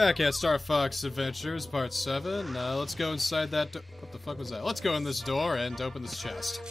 back at Star Fox Adventures Part 7. Uh, let's go inside that. Do- what the fuck was that? Let's go in this door and open this chest.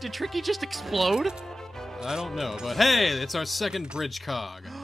Did Tricky just explode? I don't know, but hey, it's our second bridge cog.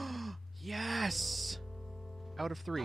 Yes. Out of three.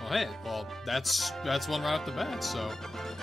Well, hey, well, that's that's one right off the bat, so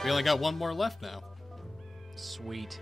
we only got one more left now. Sweet.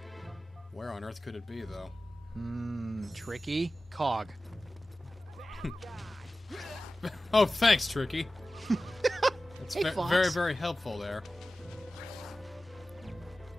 Where on earth could it be, though? Hmm. Tricky. Cog. Oh, thanks, Tricky. That's Hey, ve- very, very helpful there.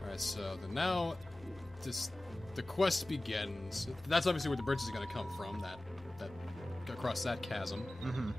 Alright, so the, now this the quest begins. That's obviously where the bridge is going to come from, that that across that chasm. Mm-hmm.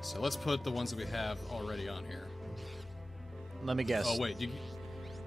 So let's put the ones that we have already on here. Let me guess. Oh wait, you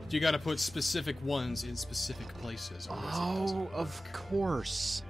you got to put specific ones in specific places. or else it Oh, of course.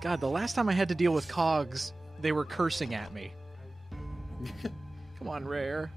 God, the last time I had to deal with cogs, they were cursing at me. Come on, Rare.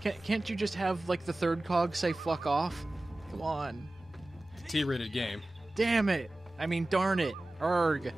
Can't, can't you just have, like, the third cog say fuck off? Come on. T-rated game. Damn it. I mean, darn it. Arg.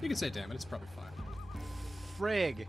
You can say damn it, it's probably fine. Frig.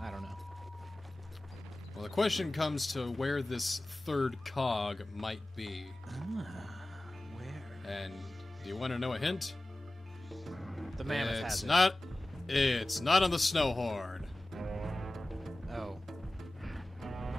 I don't know. Well, the question comes to where this third cog might be. Ah, where? And do you want to know a hint? The mammoth it's has it. not. It's not on the snow horn. Oh.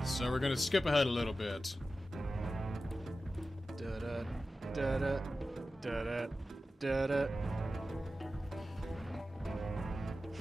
So we're gonna skip ahead a little bit. Da-da, da-da, da-da, da-da.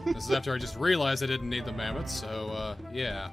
This is after I just realized I didn't need the mammoth. So uh, yeah.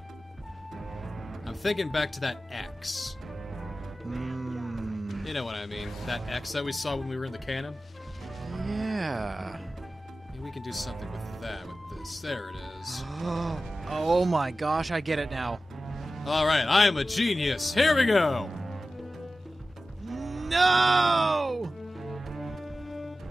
I'm thinking back to that X. You know what I mean? That X that we saw when we were in the cannon. Yeah. Maybe we can do something with that. With this. There it is. Oh my gosh, I get it now. All right, I am a genius. Here we go. No!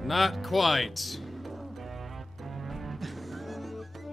Not quite.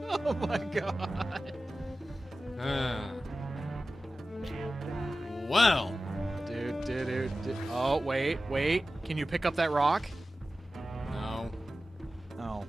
Oh my god. Ah. Well, Dude, dude, dude, dude. Oh, wait, wait. Can you pick up that rock? no. Oh.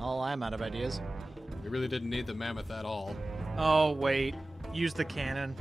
Oh, I'm out of ideas. We really didn't need the mammoth at all. Oh, wait. Use the cannon.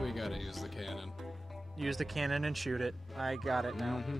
We gotta use the cannon. Use the cannon and shoot it. I got it now. Mm-hmm.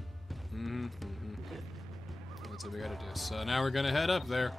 Mm-hmm. mm-hmm. That's what we gotta do. So now we're gonna head up there.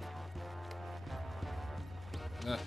Uh,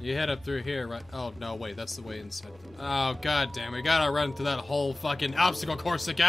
you head up through here, right? Oh no, wait, that's the way inside. Oh god damn, we gotta run through that whole fucking obstacle course again.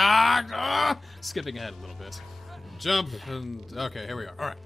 Ah! Skipping ahead a little bit. Jump and okay, here we are. All right.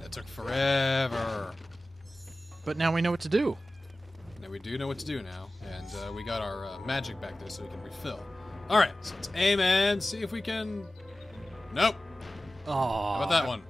That took forever. But now we know what to do. Now we do know what to do now, and uh, we got our uh, magic back there so we can refill. All right, so let's aim and see if we can. Nope. Oh. How about that one?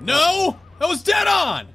No, that was dead on.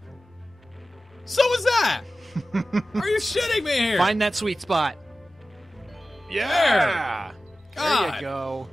So was that. Are you shitting me here? Find that sweet spot. Yeah. There God. you go.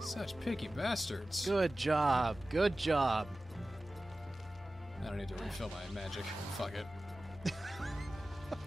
Such picky bastards. Good job. Good job. I don't need to refill my magic. Fuck it.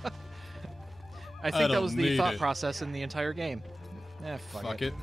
I think that was the thought it. process in the entire game. Eh, fuck, Fuck it.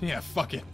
Yeah, fuck it.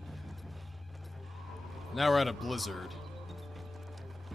Now we're at a blizzard.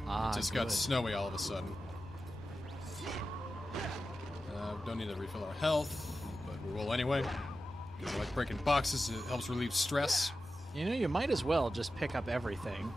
Ah, just got snowy all of a sudden. Uh, don't need to refill our health, but we will anyway. Because I like breaking boxes, it helps relieve stress. You know, you might as well just pick up everything.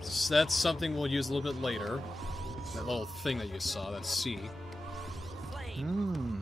So that's something we'll use a little bit later. That little thing that you saw, that C. Hmm.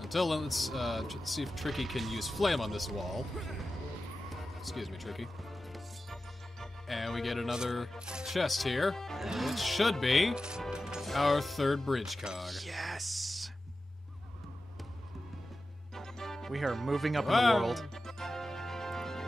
Until then, let's uh, see if Tricky can use Flame on this wall. Excuse me, Tricky. And we get another chest here. It should be our third bridge cog. Yes. We are moving up in the world.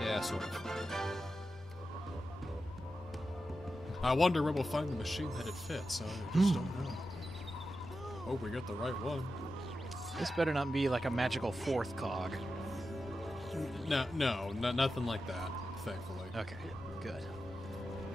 Yeah, sort of. I wonder where we'll find the machine that it fits. I just hmm. don't know. Hope we get the right one. This better not be like a magical fourth cog. No, no, no nothing like that. Thankfully. Okay, good.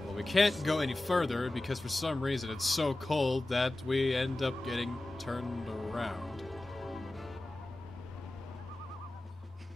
Well, we can't go any further because for some reason it's so cold that we end up getting turned around.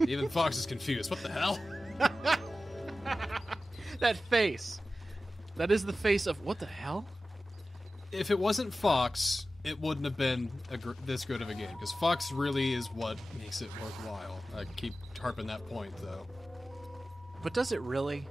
Even Fox is confused. What the hell? That face. That is the face of what the hell? If it wasn't Fox, it wouldn't have been a gr- this good of a game because Fox really is what makes it worthwhile. I keep harping that point though. But does it really?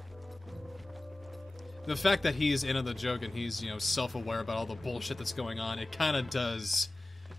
The fact that he's in on the joke and he's you know self-aware about all the bullshit that's going on, it kind of does,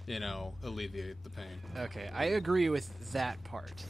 you know, alleviate the pain. Okay, I agree with that part.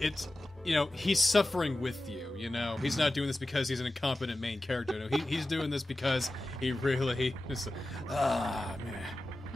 It's you know he's suffering with you. You know he's not doing this because he's an incompetent main character. No, he, he's doing this because he really is. Ah man.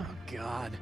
Oh God.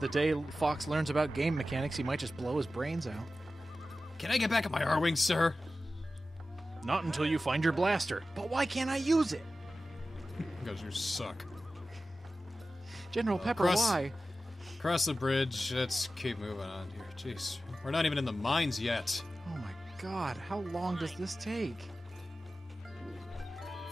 The day Fox learns about game mechanics, he might just blow his brains out. Can I get back on my Arwing, sir? Not until you find your blaster. But why can't I use it? Because you suck. General Pepper, Cross- why? Cross the bridge. Let's keep moving on here. Jeez, we're not even in the mines yet. Oh my God, how long does this take?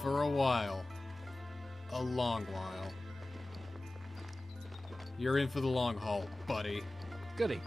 For a while. A long while. You're in for the long haul, buddy. Goody.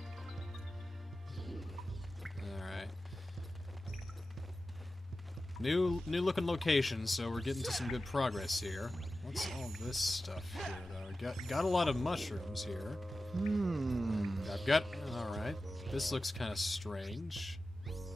New new looking location, so we're getting to some good progress here. What's all this stuff here though? Got got a lot of mushrooms here. Hmm. I've got alright. This looks kinda strange.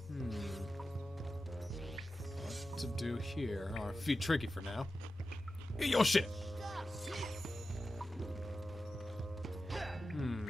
Hmm. What to do here? Oh, feet tricky for now. Hey, Yo shit! Hmm.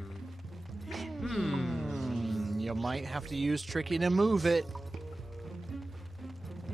Hmm. You might have to use Tricky to move it.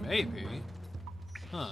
Maybe. Huh.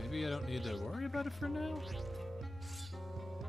Maybe I don't need to worry about it for now?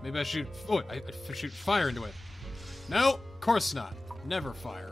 Maybe I shoot. Oh, I, I shoot fire into it. No, of course not. Never fire.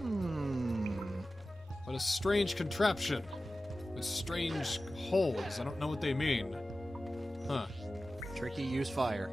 Hmm. What a strange contraption. With strange holes. I don't know what they mean. Huh. Tricky use fire.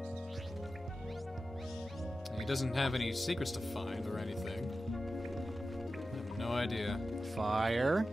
He doesn't have any secrets to find or anything. I have no idea. Fire.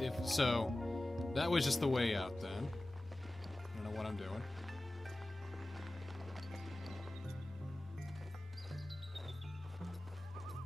If so, that was just the way out then. I don't know what I'm doing.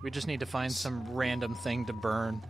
We just need to find some random thing to burn.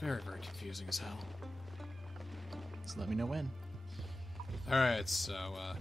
Very, very confusing as hell. So let me know when. Alright, so, uh.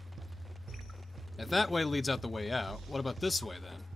If that way leads out the way out, what about this way then?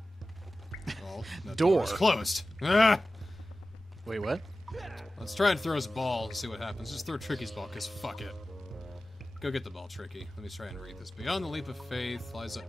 The Door. door's closed. Ah! Wait, what? Let's try and throw his ball and see what happens. Just throw Tricky's ball, because fuck it. Go get the ball, Tricky. Let me try and read this. Beyond the leap of faith lies a.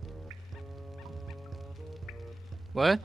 What?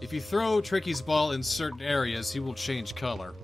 If you throw Tricky's ball in certain areas, he will change color.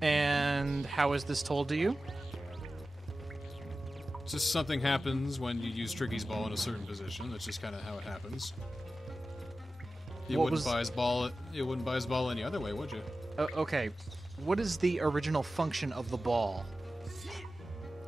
And how is this told to you? Just something happens when you use Tricky's ball in a certain position. That's just kind of how it happens. You What wouldn't was- buy his ball. You wouldn't buy his ball any other way, would you? Uh, okay. What is the original function of the ball?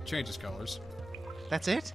Changes colors. That's it?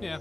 Yeah.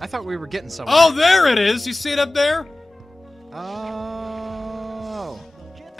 I thought we were getting somewhere. Oh, there it is. You see it up there? Oh.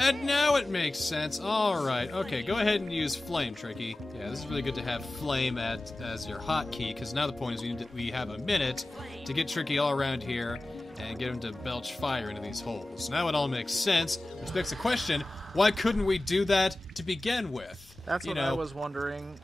And now it makes sense. All right. Okay, go ahead and use flame, Tricky. Yeah, this is really good to have flame at, as your hotkey because now the point is we need to, we have a minute to get Tricky all around here and get him to belch fire into these holes. Now it all makes sense, which begs the question: Why couldn't we do that to begin with? That's you what know, I was wondering.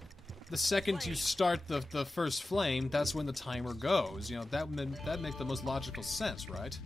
the second you start the, the first flame, that's when the timer goes. You know that would that make the most logical sense, right?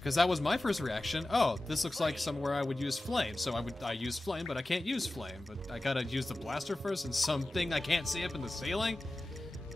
Because that was my first reaction. Oh, this looks like somewhere I would use flame. So I would I use flame, but I can't use flame. But I gotta use the blaster first and something I can't see up in the ceiling.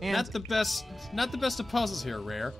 And not the best, not the best of puzzles here, Rare.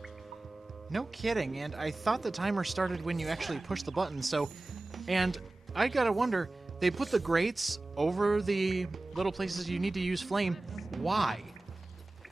no kidding. And I thought the timer started when you actually push the button. So, and I gotta wonder. They put the grates over the little places you need to use flame. Why?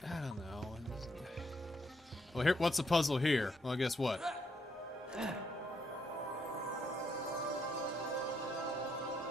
I don't know. Well, here, what's the puzzle here? Well, guess what?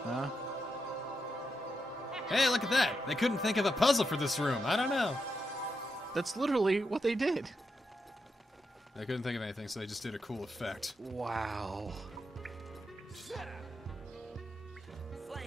Huh? Hey, look at that! They couldn't think of a puzzle for this room. I don't know. That's literally what they did. They couldn't think of anything, so they just did a cool effect. Wow.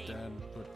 Then put...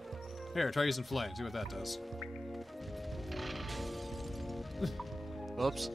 Here, try using flame. See what that does. Oops.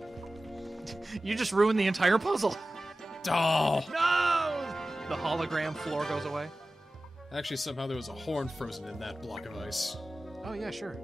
you just ruined the entire puzzle. Oh! No! The hologram floor goes away. Actually, somehow there was a horn frozen in that block of ice. Oh yeah, sure.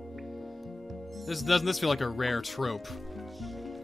This doesn't this feel like a rare trope?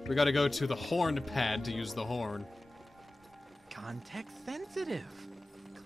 We gotta go to the horn pad to use the horn. Context sensitive.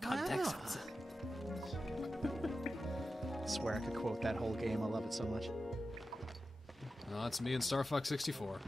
Context. Ah. sensitive. swear I could quote that whole game. I love it so much. Oh, it's me and Star Fox 64.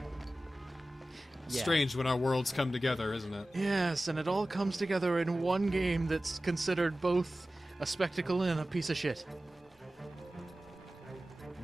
Yeah. Strange when our worlds come together, isn't it? Yes, and it all comes together in one game that's considered both a spectacle and a piece of shit.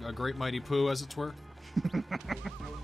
A great mighty poo, as it were.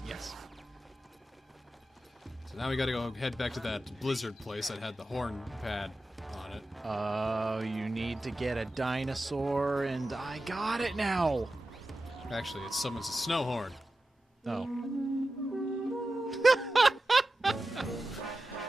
Yes. So now we gotta go head back to that blizzard place that had the horn pad on it. Oh, you need to get a dinosaur, and I got it now. Actually, it's someone's snow horn. Oh.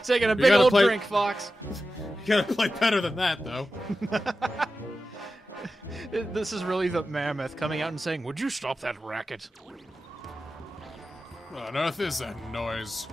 Taking a big old play- drink, Fox. You gotta play better than that, though. This is really the mammoth coming out and saying, "Would you stop that racket?" What on earth is that noise?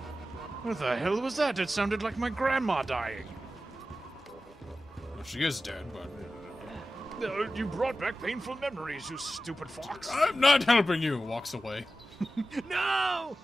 What the hell was that? It sounded like my grandma dying. Well, she is dead, but. Uh, you brought back painful memories, you stupid fox. I'm not helping you! Walks away. no!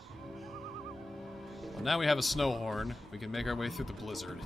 Now we have a snow horn. We can make our way through the blizzard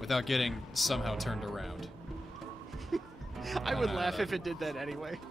without getting somehow turned around. I would laugh if it did that anyway.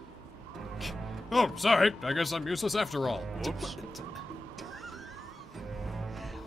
Oh, sorry. I guess I'm useless after all. Whoops.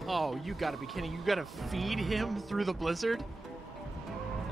Oh, you gotta be kidding. You gotta feed him through the blizzard?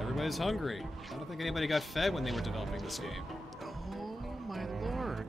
Everybody's hungry. I don't think anybody got fed when they were developing this game. Oh my lord.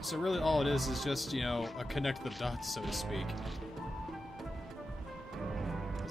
So really all it is is just, you know, a connect the dots, so to speak.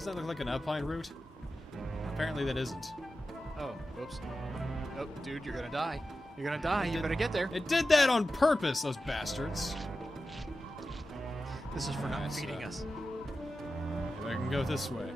Does that look like an alpine route? Apparently that isn't. Oh, whoops. Nope, dude, you're gonna die. You're gonna die. You better get there. It did that on purpose, those bastards. This is for not Nice, feeding uh, us. Maybe I can go this way.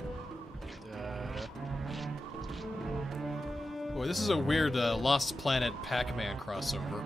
Boy, this is a weird uh, Lost Planet Pac-Man crossover.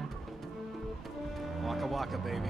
Waka waka, baby.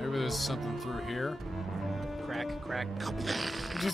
Maybe there's something through here. Crack, crack.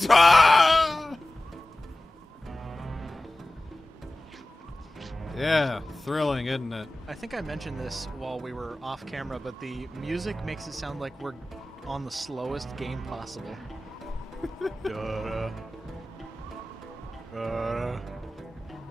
Ah! Yeah, thrilling, isn't it? I think I mentioned this while we were off camera, but the music makes it sound like we're on the slowest game possible.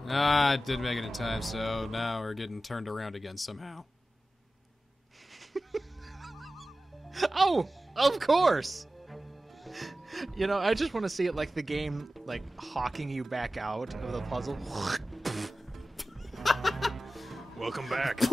Ah, it did make it in time, so now we're getting turned around again somehow. Oh, of course. You know, I just want to see it like the game, like hawking you back out of the puzzle. Welcome back.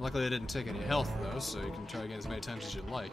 Luckily, I didn't take any health, though, so you can try again as many times as you like.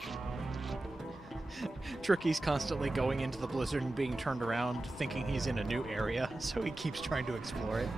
Tricky's constantly going into the blizzard and being turned around, thinking he's in a new area, so he keeps trying to explore it.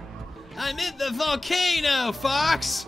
I'm in the volcano, Fox!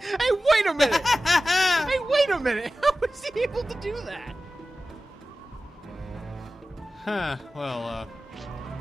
Hey, wait a minute! hey, wait a minute! How was he able to do that? Huh, well, uh,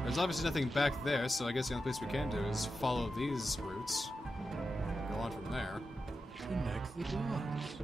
there's obviously nothing back there, so I guess the only place we can do is follow these routes. Go on from there. Connect the dots.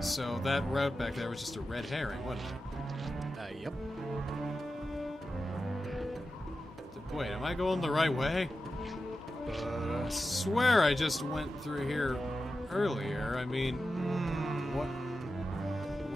So that route back there was just a red herring, wasn't it? Uh, yep. Wait, am I going the right way? I swear I just went through here earlier. I mean, hmm, what?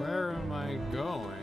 Where am I going?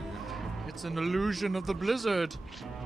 It's an illusion of the blizzard.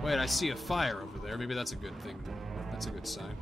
Wait, I see a fire over there. Maybe that's a good thing. That's a good sign.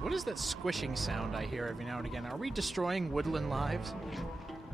What is that squishing sound I hear every now and again? Are we destroying woodland lives?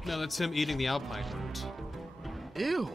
No, that's him eating the alpine root. Ew.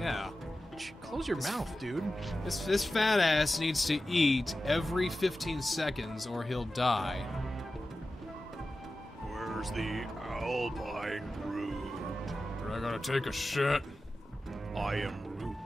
Yeah. Ch- Close your mouth, dude. This, this fat ass needs to eat every 15 seconds or he'll die. Where's the Alpine Root? I gotta take a shit. I am Root.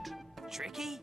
Tricky?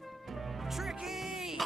Tricky!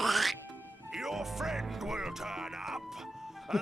Your friend will turn up.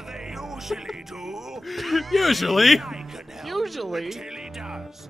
They usually do. Usually. I can help Usually. until he does.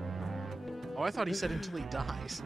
Oh, I thought he said until he dies.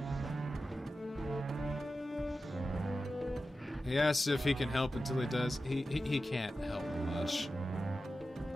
He asks if he can help until he does. He he, he can't help much.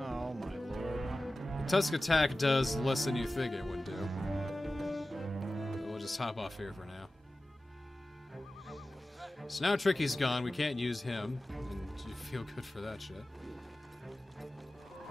Oh my lord. The Tusk attack does less than you think it would do. We'll just hop off here for now. So now Tricky's gone, we can't use him, and you feel good for that shit.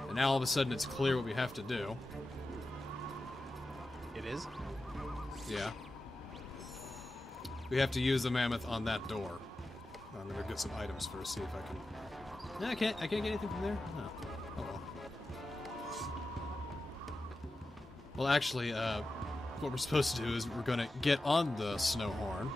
And now all of a sudden it's clear what we have to do. It is? Yeah. We have to use the mammoth on that door. I'm gonna get some items first, see if I can. No, I can't. I can't get anything from there. No. Oh well. Well, actually, uh, what we're supposed to do is we're gonna get on the snow horn,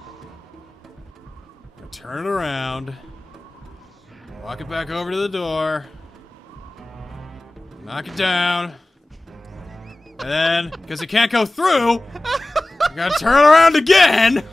turn it around, walk it back over to the door, knock it down, and then because it can't go through, we gotta turn it around again.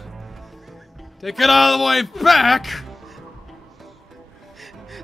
Take it all the way back.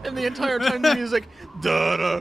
And the entire time the music. Da da.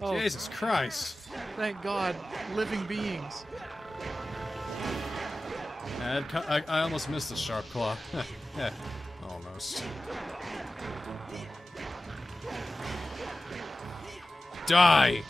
Oh, Jesus Christ. thank God, living beings. I, I, almost missed the SharpClaw. Almost. Die!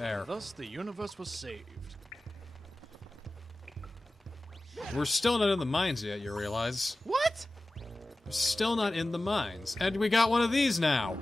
There. Thus, the universe was saved. We're still not in the mines yet, you realize? What? We're still not in the mines. And we got one of these now!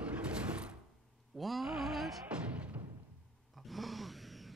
What?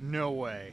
no way.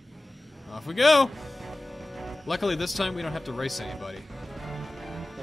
Off we go! Luckily, this time we don't have to race anybody.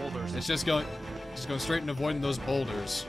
Boulders. It's just going, just going straight and avoiding those boulders.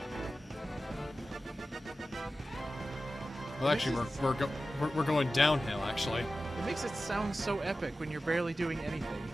Well, actually, we're we're, go, we're we're going downhill. Actually, It makes it sound so epic when you're barely doing anything.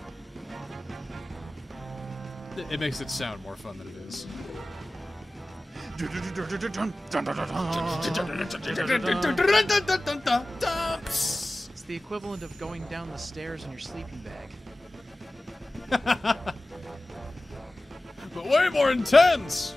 it, it makes it sound more fun than it is. It's the equivalent of going down the stairs in your sleeping bag. But way more intense.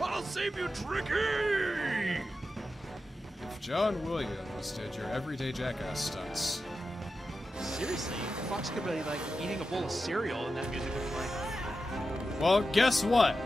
I'll save you, Tricky! John Williams did your everyday jackass stunts, Seriously, Fox could be like eating a bowl of cereal and that music would play. well, guess what?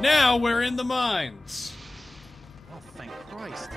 Now we're in the mines. Oh, thank Christ.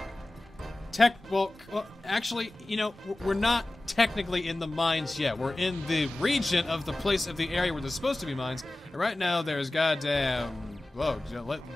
Tech. Well, well, actually, you know, we're not technically in the mines yet. We're in the region of the place of the area where there's supposed to be mines. And right now, there's goddamn. Whoa!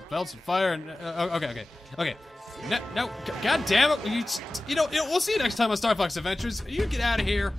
belts and fire. And, uh, okay, okay, okay. No, no, god damn it! You you know, we'll see you next time on Star Fox Adventures. You get out of here.